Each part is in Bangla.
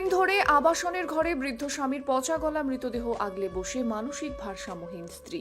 কয়েকদিন ধরে আবাসনের ঘরে বৃদ্ধ স্বামীর পচা গলা, মৃতদেহ আগলে বসে মানসিক ভারসাম্যহীন স্ত্রী।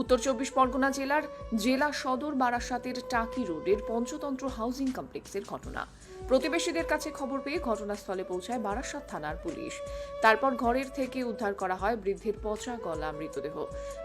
উত্তর চব্বিশ পরগনা জেলার জেলা সদর বারাসাতের টাকি রোডের পঞ্চতন্ত্র হাউজিং কমপ্লেক্সের ঘটনা। প্রতিবেশীদের কাছে খবর পেয়ে ঘটনাস্থলে পৌঁছায় বারাসাত থানার পুলিশ। তারপর ঘরের থেকে উদ্ধার করা হয় বৃদ্ধের পচা গলা মৃতদেহ।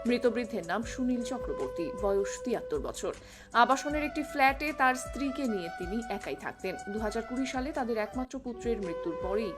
মৃত বৃদ্ধের নাম সুনীল চক্রবর্তী, বয়স তিয়াত্তর বছর। আবাসনের একটি ফ্ল্যাটে তার স্ত্রীকে নিয়ে তিনি একাই থাকতেন। দু সালে তাদের একমাত্র পুত্রের মৃত্যুর পরেই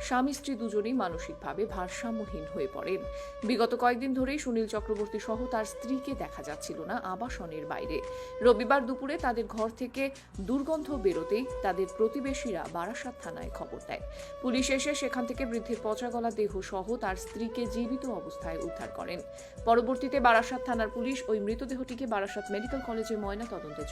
স্বামী স্ত্রী দুজনেই মানসিকভাবে ভারসাম্যহীন হয়ে পড়েন। বিগত কয়েকদিন ধরেই সুনীল চক্রবর্তী সহ তার স্ত্রীকে দেখা যাচ্ছিল না আবাসনের বাইরে। রবিবার দুপুরে তাদের ঘর থেকে দুর্গন্ধ বেরোতেই তাদের প্রতিবেশীরা বারাসাত থানায় খবর দেয়। পুলিশ এসে সেখান থেকে বৃদ্ধের পচা গলা দেহ সহ তার স্ত্রীকে জীবিত অবস্থায় উদ্ধার করেন। পরবর্তীতে বারাসাত থানার পুলিশ ওই মৃতদেহটিকে বারাসাত মেডিকেল কলেজে ময়না তদন্তের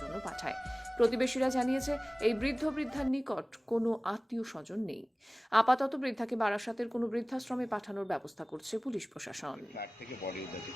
জন্য পাঠায়। প্রতিবেশীরা জানিয়েছে এই বৃদ্ধ বৃদ্ধার নিকট কোনো আত্মীয় স্বজন নেই। আপাতত বৃদ্ধাকে বারাসাতের কোনো বৃদ্ধাশ্রমে পাঠানোর ব্যবস্থা করছে পুলিশ প্রশাসন।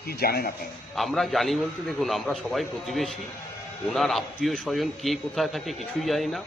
কি জানেন আপনারা? আমরা জানি বলতে দেখুন আমরা সবাই প্রতিবেশী। ওনার আত্মীয় স্বজন কে কোথায় থাকে কিছুই জানি না।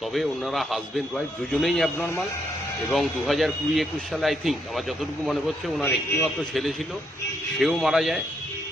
তবে ওনারা হাজবেন্ড ওয়াইফ দুজনেই অ্যাবনর্মাল এবং দু হাজার কুড়ি একুশ সালে আই থিঙ্ক আমার যতটুকু মনে পড়ছে, ওনার একটিমাত্র ছেলে ছিল, সেও মারা যায়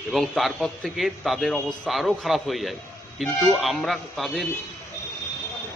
এবং তারপর থেকে তাদের অবস্থা আরও খারাপ হয়ে যায়। কিন্তু আমরা তাদের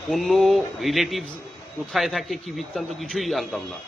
কোনো রিলেটিভস কোথায় থাকে কি বৃত্তান্ত কিছুই জানতাম না।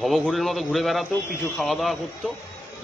ভবঘুরের মতো ঘুরে বেড়াতো, কিছু খাওয়া দাওয়া করতো।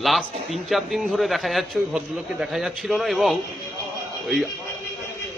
লাস্ট তিন চার দিন ধরে দেখা যাচ্ছে, ওই ভদ্রলোককে দেখা যাচ্ছিল না এবং ওই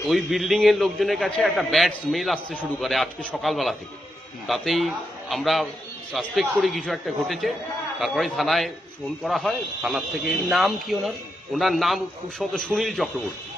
ওই বিল্ডিং এর লোকজনের কাছে একটা ব্যাড স্মেল আসতে শুরু করে আজকে সকালবেলা থেকে। তাতেই আমরা সাসপেক্ট করি কিছু একটা ঘটেছে। তারপরে থানায় ফোন করা হয়। থানার থেকে নাম কি ওনার? ওনার নাম খুব সম্ভবত সুনীল চক্রবর্তী।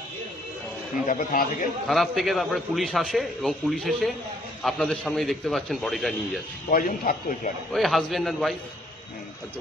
তারপর থানা থেকে? থানার থেকে তারপরে পুলিশ আসে এবং পুলিশ এসে আপনাদের সামনেই দেখতে পাচ্ছেন বডিটা নিয়ে যাচ্ছে। কয়জন থাকতো ওই হাজবেন্ড অ্যান্ড ওয়াইফ।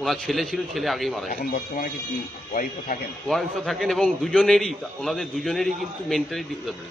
ওনার ছেলে ছিল ছেলে আগেই মারা গেছে। এখন বর্তমানে কি ওয়াইফও থাকেন? ওয়াইফও থাকেন এবং দুজনেরই ওনাদের দুজনেরই কিন্তু মেন্টালি ডিসেবল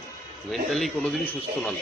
মেন্টালি কোনোদিনই সুস্থ নন।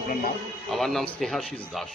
আপনার নাম? আমার নাম স্নেহাশিস দাস।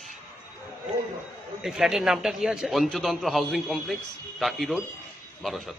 এই ফ্ল্যাটের নামটা কি আছে? Panchatantra housing complex Taki road Barasat.